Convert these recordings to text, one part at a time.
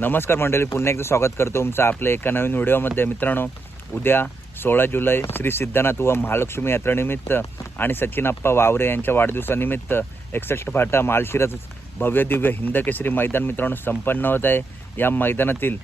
नमस्कार मंडळी पुन्हा एकदा स्वागत करतो तुमचं आपल्या एका नवीन व्हिडिओमध्ये. मित्रांनो उद्या सोळा जुलै श्री सिद्धनाथ व महालक्ष्मी यात्रेनिमित्त आणि सचिन अप्पा वावरे यांच्या वाढदिवसानिमित्त एकसष्ट फाटा माळशिरस भव्य दिव्य हिंद केसरी मैदान मित्रांनो संपन्न होत आहे. या मैदानातील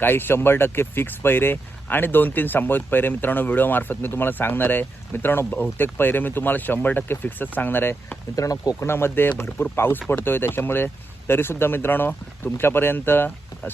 काही शंभर टक्के फिक्स पैरे आणि दोन तीन संभावित पैरे मित्रांनो व्हिडिओमार्फत मी तुम्हाला सांगणार आहे. मित्रांनो बहुतेक पैरे मी तुम्हाला शंभर टक्के फिक्सच सांगणार आहे. मित्रांनो कोकणामध्ये भरपूर पाऊस पडतोय त्याच्यामुळे तरीसुद्धा मित्रांनो तुमच्यापर्यंत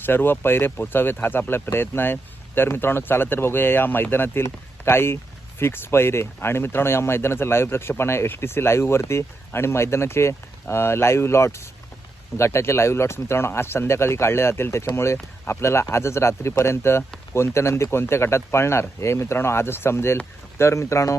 सर्व पैरे पोचावेत हाच आपला प्रयत्न आहे. तर मित्रांनो चला तर बघूया या मैदानातील काही फिक्स पैरे. आणि मित्रांनो या मैदानाचं लाईव्ह प्रक्षेपण आहे एस टी सी लाईव्हवरती आणि मैदानाचे लाईव्ह लॉट्स गटाचे लाईव्ह लॉट्स मित्रांनो आज संध्याकाळी काढले जातील. त्याच्यामुळे आपल्याला आजच रात्रीपर्यंत कोणत्या नंदी कोणत्या गटात पाळणार हे मित्रांनो आजच समजेल. तर मित्रांनो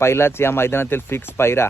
पहिलाच या मैदानातील फिक्स पायरा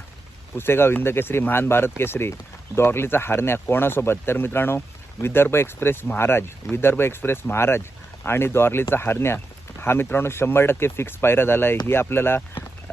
पुसेगाव हिंद केसरी महान भारत केसरी डॉगलीचा हारण्या कोणासोबत? तर मित्रांनो विदर्भ एक्सप्रेस महाराज विदर्भ एक्सप्रेस महाराज आणि डॉर्लीचा हारण्या हा मित्रांनो शंभर टक्के फिक्स पायरा झाला आहे ही आपल्याला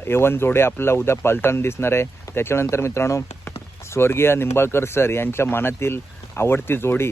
एवन जोडे आपल्याला उद्या पलटण दिसणार आहे. त्याच्यानंतर मित्रांनो स्वर्गीय निंबाळकर सर यांच्या मनातील आवडती जोडी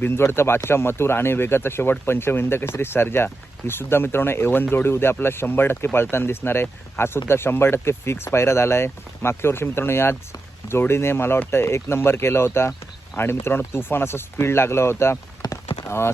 बिंजवडचा बादशाह मथुर आणि वेगाचा शेवट पंचम हिंद केसरी सर्जा. ही सुद्धा मित्रांनो एवन जोडी उद्या आपला शंभर टक्के पळताना दिसणार आहे. हा सुद्धा शंभर टक्के फिक्स पायरा झाला आहे मागच्या वर्षी मित्रांनो याच जोडीने मला वाटतं एक नंबर केला होता. आणि मित्रांनो तुफान असा स्पीड लागला होता.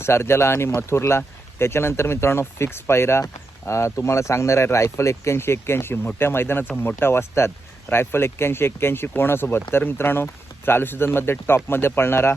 सर्जाला आणि मथुरला. त्याच्यानंतर मित्रांनो फिक्स पायरा. तुम्हाला सांगणार आहे रायफल एक्क्याऐंशी एक्क्याऐंशी. मोठ्या मैदानाचा मोठा वाजतात. रायफल एक्क्याऐंशी एक्क्याऐंशी कोणासोबत? तर मित्रांनो चालू सीझनमध्ये टॉपमध्ये पळणारा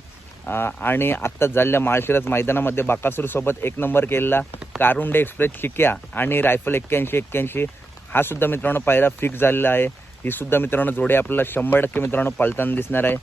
आणि आत्ता झालेल्या माळशिरस मैदानामध्ये बाकासूरसोबत एक नंबर केलेला कारुंडे एक्सप्रेस शिक्या आणि रायफल एक्क्याऐंशी एक्क्याऐंशी हा सुद्धा मित्रांनो पायरा फिक्स झालेला आहे. ही सुद्धा मित्रांनो जोडी आपल्याला शंभर टक्के मित्रांनो पालताना दिसणार आहे.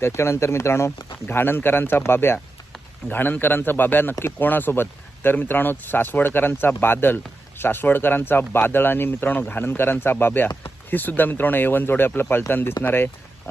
त्याच्यानंतर मित्रांनो घाणनकरांचा बाब्या घाणनकरांचा बाब्या नक्की कोणासोबत? तर मित्रांनो सासवडकरांचा बादल सासवडकरांचा बादल आणि मित्रांनो घाणनकरांचा बाब्या ही सुद्धा मित्रांनो एवन जोडी आपल्याला पालताना दिसणार आहे.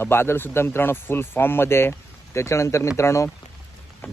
बादलसुद्धा मित्रांनो फुल फॉर्ममध्ये आहे. त्याच्यानंतर मित्रांनो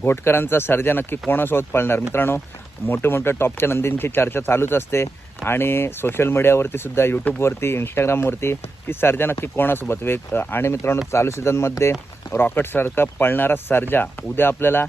घोटकरांचा सर्जा नक्की कोणासोबत पळणार? मित्रांनो मोठं मोठं टॉपच्या नंदींची चर्चा चालूच असते आणि सोशल मीडियावरती सुद्धा यूट्यूबवरती इंस्टाग्रामवरती की सर्जा नक्की कोणासोबत? वेग आणि मित्रांनो चालू सीझनमध्ये रॉकेटसारखा पळणारा सर्जा उद्या आपल्याला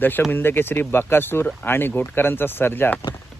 दशमिंदकेसरी केसरी बकासूर आणि घोटकरांचा सर्जा.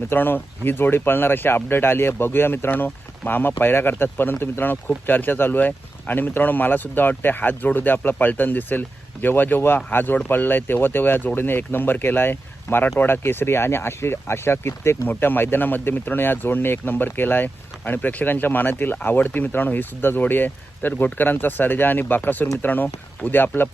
मित्रांनो ही जोडी पळणार अशी अपडेट आली आहे. बघूया मित्रांनो मामा पैरा करतात. परंतु मित्रांनो खूप चर्चा चालू आहे. आणि मित्रांनो मलासुद्धा वाटते हात जोड उद्या आपला पलटण दिसेल. जेव्हा जेव्हा हा जोड पडला आहे तेव्हा तेव्हा या जोडीने एक नंबर केला आहे मराठवाडा केसरी आणि अशी अशा कित्येक मोठ्या मैदानामध्ये मित्रांनो या जोडने एक नंबर केला आहे आणि प्रेक्षकांच्या मनातील आवडती मित्रांनो ही सुद्धा जोडी आहे. तर घोटकरांचा सर्जा आणि बाकासूर मित्रांनो उद्या आपला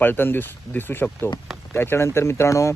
पलटण दिस दिसू शकतो. त्याच्यानंतर मित्रांनो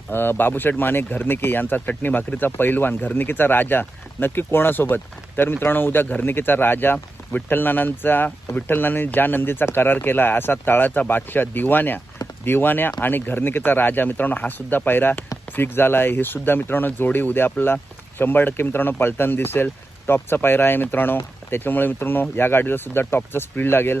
बाबूशेठ माने घरनिकी यांचा चटणी भाकरीचा पैलवान घरनिकीचा राजा नक्की कोणासोबत? तर मित्रांनो उद्या घरनिकीचा राजा विठ्ठलनानांचा विठ्ठलनाने ज्या नंदीचा करार केला असा तळाचा बादशाह दिवाण्या दिवाण्या आणि घरनिकेचा राजा. मित्रांनो हा सुद्धा पायरा फिक्स झाला आहे. हे सुद्धा मित्रांनो जोडी उद्या आपला शंभर टक्के मित्रांनो पलताना दिसेल. टॉपचा पायरा आहे मित्रांनो. त्याच्यामुळे मित्रांनो या गाडीला सुद्धा टॉपचं स्पीड लागेल.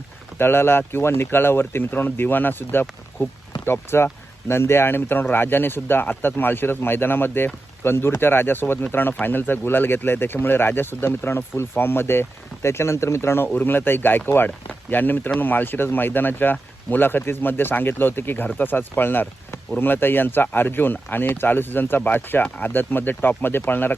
तळाला किंवा निकालावरती मित्रांनो दिवाना सुद्धा खूप टॉपचा नंदे आणि मित्रांनो राजाने सुद्धा आत्ताच मालशिरस मैदानामध्ये कंदूरच्या राजासोबत मित्रांनो फायनलचा गुलाल घेतला आहे त्याच्यामुळे राजासुद्धा मित्रांनो फुल फॉर्ममध्ये आहे. त्याच्यानंतर मित्रांनो उर्मिलाताई गायकवाड यांनी मित्रांनो मालशिरज मैदानाच्या मुलाखतीमध्ये सांगितलं होतं की घरचा साज पळणार. उर्मिलाताई यांचा अर्जुन आणि चालू सीझनचा बादशाह आदतमध्ये टॉपमध्ये पळणारा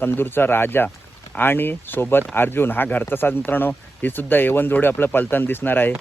कंदूरचा राजा आणि सोबत अर्जुन हा घरचा साज मित्रांनो. ही सुद्धा एवन जोडी आपल्या पलताना दिसणार आहे.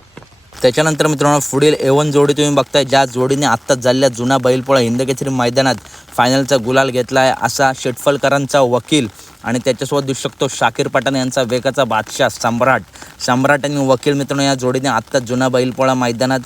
त्याच्यानंतर मित्रांनो पुढील एवन जोडी तुम्ही बघताय ज्या जोडीने आत्ताच झालेल्या जुना बैलपोळा हिंदकेसरी मैदानात फायनलचा गुलाल घेतला आहे असा शेटफलकरांचा वकील आणि त्याच्यासोबत देऊ शकतो शाकीर पठाण यांचा वेगाचा बादशाह सम्राट. सम्राट आणि वकील मित्रांनो या जोडीने आत्ताच जुना बैलपोळा मैदानात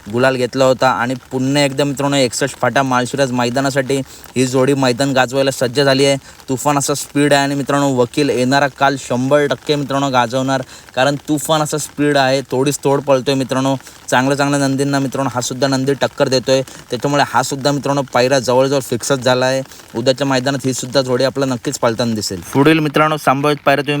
गुलाल घेतला होता. आणि पुन्हा एकदा मित्रांनो एकसष्ट फाटा माळशिराज मैदानासाठी ही जोडी मैदान गाजवायला सज्ज झाली आहे. तुफान असा स्पीड आहे आणि मित्रांनो वकील येणारा काल शंभर टक्के मित्रांनो गाजवणार. कारण तुफान असा स्पीड आहे तोडीस तोड पळतोय मित्रांनो. चांगल्या चांगल्या नंदींना मित्रांनो हा सुद्धा नंदी टक्कर देतोय. त्याच्यामुळे हा सुद्धा मित्रांनो पायरा जवळजवळ फिक्सच झाला आहे. उद्याच्या मैदानात ही सुद्धा जोडी आपल्याला नक्कीच पळताना दिसेल. पुढील मित्रांनो संभावित पायरा तुम्ही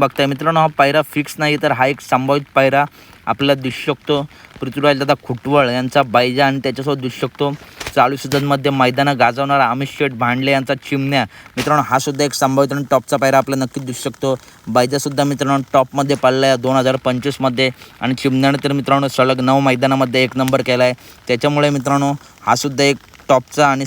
बघताय. मित्रांनो हा पायरा फिक्स नाही तर हा एक संभावित पायरा आपल्याला दिसू शकतो. पृथ्वीराज दादा खुटवळ यांचा बायजा आणि त्याच्यासोबत दिसू शकतो. चालू सीझनमध्ये मैदानं गाजवणारा अमित शेठ भांडले यांचा चिमण्या. मित्रांनो हा सुद्धा एक संभावित आणि टॉपचा पायरा आपल्याला नक्कीच दिसू शकतो. बायजासुद्धा मित्रांनो टॉपमध्ये पाळला आहे दोन हजार पंचवीसमध्ये आणि चिमण्याने तर मित्रांनो सलग नऊ मैदानामध्ये एक नंबर केला आहे त्याच्यामुळे मित्रांनो हा सुद्धा एक टॉपचा आणि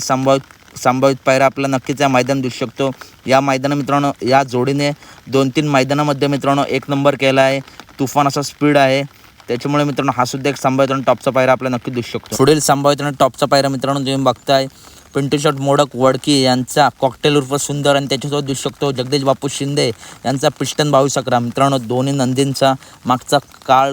संभावित संभावित पायरा आपला नक्कीच या मैदान दिसू शकतो. या मैदाना मित्रांनो या जोडीने दोन तीन मैदानामध्ये मित्रांनो एक नंबर केला आहे. तुफान असा स्पीड आहे. त्याच्यामुळे मित्रांनो हा सुद्धा एक संभाव्यता टॉपचा पायरा आपल्याला नक्की दिसू शकतो. पुढील संभाव्यता टॉपचा पायरा मित्रांनो तुम्ही बघताय पिंटू शॉट मोडक वडकी यांचा कॉकटेल उर्फ सुंदर आणि त्याच्यासोबत दिसू शकतो जगदीश बापू शिंदे यांचा पिष्टन भाऊ सकरा. मित्रांनो दोन्ही नंदींचा मागचा काळ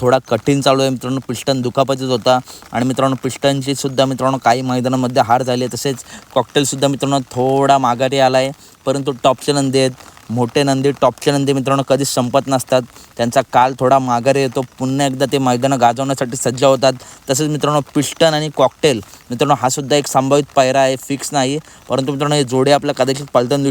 थोडा कठीण चालू आहे मित्रांनो पिष्टन दुखापतीत होता. आणि मित्रांनो पिष्टनची सुद्धा मित्रांनो काही मैदानामध्ये हार झाली आहे तसेच कॉकटेलसुद्धा मित्रांनो थोडा माघारी आला आहे परंतु टॉपचे नंदी आहेत. मोठे नंदी टॉपचे नंदी मित्रांनो कधीच संपत नसतात. त्यांचा काल थोडा माघारी येतो. पुन्हा एकदा ते मैदानं गाजवण्यासाठी सज्ज होतात. तसेच मित्रांनो पिस्टन आणि कॉकटेल मित्रांनो हा सुद्धा एक संभावित पायरा आहे. फिक्स नाही. परंतु मित्रांनो हे जोडे आपल्या कदाचित पलटण देऊ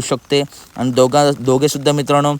शकते. आणि दोघा दोघेसुद्धा मित्रांनो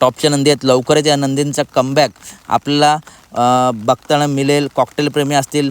टॉपच्या नंदी आहेत. लवकरच या नंदींचा कमबॅक आपल्याला बघताना मिळेल. कॉकटेल प्रेमी असतील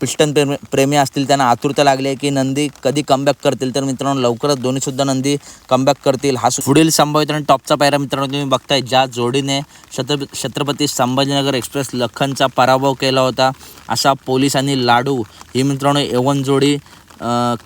पिस्टन प्रेमी प्रेमी असतील त्यांना आतुरता लागली आहे की नंदी कधी कमबॅक करतील. तर मित्रांनो लवकरच दोन्हीसुद्धा नंदी कमबॅक करतील. हा पुढील संभावित आणि टॉपचा पायरा मित्रांनो तुम्ही बघताय ज्या जोडीने छत्र छत्रपती संभाजीनगर एक्सप्रेस लखनचा पराभव केला होता असा पोलीस आणि लाडू. ही मित्रांनो एवन जोडी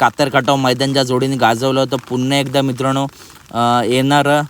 कातर काटाव मैदान ज्या जोडीने गाजवलं होतं पुन्हा एकदा मित्रांनो येणारं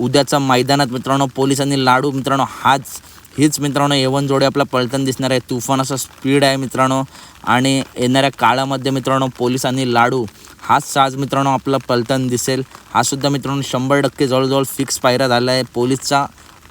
उद्याच्या मैदानात मित्रांनो पोलिसांनी लाडू मित्रांनो हाच हीच मित्रांनो एवन जोडी आपला पळताना दिसणार आहे. तुफान असा स्पीड आहे मित्रांनो. आणि येणाऱ्या काळामध्ये मित्रांनो पोलिसांनी लाडू हाच साज मित्रांनो आपला पळताना दिसेल. हा सुद्धा मित्रांनो शंभर टक्के जवळजवळ फिक्स पायरा झाला आहे पोलीसचा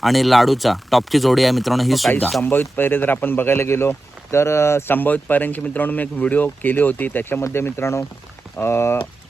आणि लाडूचा. टॉपची जोडी आहे मित्रांनो ही सुद्धा. संभावित पायरे जर आपण बघायला गेलो तर संभावित पायऱ्यांची मित्रांनो मी एक व्हिडिओ केली होती. त्याच्यामध्ये मित्रांनो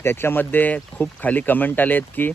त्याच्यामध्ये खूप खाली कमेंट आले आहेत की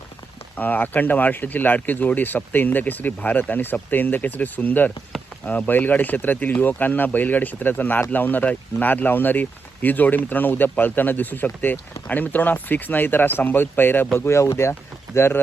अखंड महाराष्ट्राची लाडकी जोडी सप्त इंदकेसरी भारत आणि सप्त इंदकेसरी सुंदर बैलगाडी क्षेत्रातील युवकांना बैलगाडी क्षेत्राचा नाद लावणारा नाद लावणारी ही जोडी मित्रांनो उद्या पळताना दिसू शकते. आणि मित्रांनो हा फिक्स नाही तर हा संभावित पायरा बघूया उद्या. जर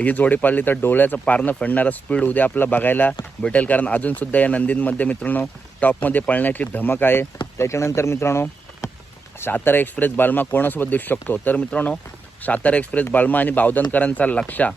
ही जोडी पाळली तर डोळ्याचं पारणं फेडणारा स्पीड उद्या आपला बघायला भेटेल. कारण अजूनसुद्धा या नंदींमध्ये मित्रांनो टॉपमध्ये पळण्याची धमक आहे. त्याच्यानंतर मित्रांनो सातारा एक्सप्रेस बालमा कोणासोबत दिसू शकतो? तर मित्रांनो सातारा एक्सप्रेस बालमा आणि बावधनकरांचा लक्षा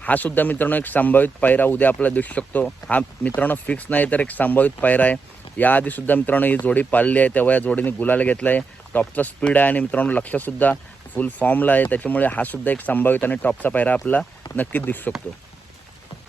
हा सुद्धा मित्रांनो एक संभावित पायरा उद्या आपल्याला दिसू शकतो. हा मित्रांनो फिक्स नाही तर एक संभावित पायरा आहे. याआधी सुद्धा मित्रांनो ही जोडी पाळली आहे तेव्हा या जोडीने गुलाला घेतला आहे टॉपचा स्पीड आहे आणि मित्रांनो लक्षसुद्धा फुल फॉर्मला आहे. त्याच्यामुळे हा सुद्धा एक संभावित आणि टॉपचा पायरा आपला नक्कीच दिसू शकतो.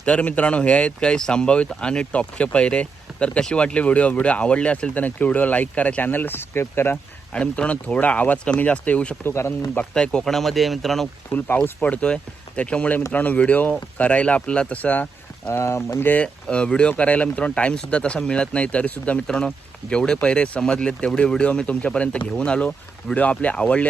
तर मित्रांनो हे आहेत काही संभावित आणि टॉपचे पायरे. तर कशी वाटली व्हिडिओ व्हिडिओ आवडले असेल तर नक्की व्हिडिओ लाईक करा चॅनलला सबस्क्राईब करा. आणि मित्रांनो थोडा आवाज कमी जास्त येऊ शकतो कारण बघताय कोकणामध्ये मित्रांनो फुल पाऊस पडतोय. त्याच्यामुळे मित्रांनो व्हिडिओ करायला आपला तसा म्हणजे व्हिडिओ करायला मित्रांनो टाईमसुद्धा तसा मिळत नाही. तरीसुद्धा मित्रांनो जेवढे पैरे समजलेत तेवढे व्हिडिओ मी तुमच्यापर्यंत घेऊन आलो. व्हिडिओ आपले आवडले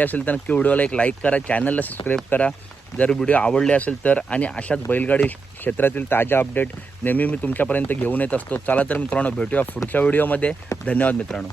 असेल तर नक्की व्हिडिओला एक लाईक करा चॅनलला सबस्क्राईब करा. जर व्हिडिओ आवडले असेल तर आणि अशाच बैलगाडी क्षेत्रातील ताज्या अपडेट नेहमी मी तुमच्यापर्यंत घेऊन येत असतो. चला तर मित्रांनो भेटूया पुढच्या व्हिडिओमध्ये. धन्यवाद मित्रांनो.